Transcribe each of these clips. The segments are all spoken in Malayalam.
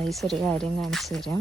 ഗൈസ് ഒരു കാര്യം കാണിച്ചു തരാം.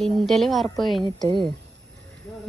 ലിൻഡൽ വാർപ്പ് കഴിഞ്ഞിട്ട്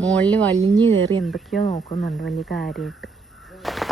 മുകളിൽ വലിഞ്ഞു കയറി എന്തൊക്കെയോ നോക്കുന്നുണ്ട് വലിയ കാര്യമായിട്ട്.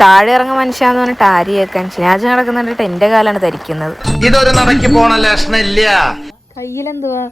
താഴെ ഇറങ്ങുന്ന മനുഷ്യാന്ന് പറഞ്ഞിട്ട് ആര് കേൾക്കാൻ ഷിനാജ് നടക്കുന്നുണ്ടിട്ട് എന്റെ കാലാണ് ധരിക്കുന്നത്. ഇതൊരു നടക്ക് പോണ ലക്ഷണില്ല കയ്യിലെന്തുവാ?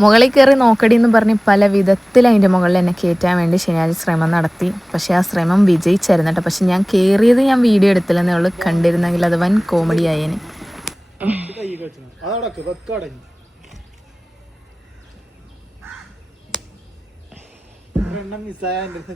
മുകളിൽ കയറി നോക്കടി എന്ന് പറഞ്ഞ് പല വിധത്തിൽ അതിന്റെ മുകളിൽ എന്നെ കയറ്റാൻ വേണ്ടി ശനിയാഴ്ച ശ്രമം നടത്തി. പക്ഷെ ആ ശ്രമം വിജയിച്ചായിരുന്നു കേട്ടോ. പക്ഷെ ഞാൻ കയറിയത് ഞാൻ വീഡിയോ എടുത്തില്ലെന്നേ ഉള്ളൂ. കണ്ടിരുന്നെങ്കിൽ അത് വൻ കോമഡി ആയേനെ.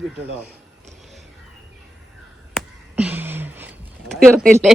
കിട്ടുമോ തീർന്നില്ലേ?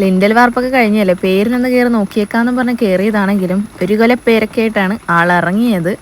ലിൻഡൽ വാർപ്പൊക്കെ കഴിഞ്ഞല്ലേ? പേരിനൊന്ന് കയറി നോക്കിയേക്കാന്ന് പറഞ്ഞ് കയറിയതാണെങ്കിലും ഒരു കൊല പേരൊക്കെ ആയിട്ടാണ് ആൾ ഇറങ്ങിയത്.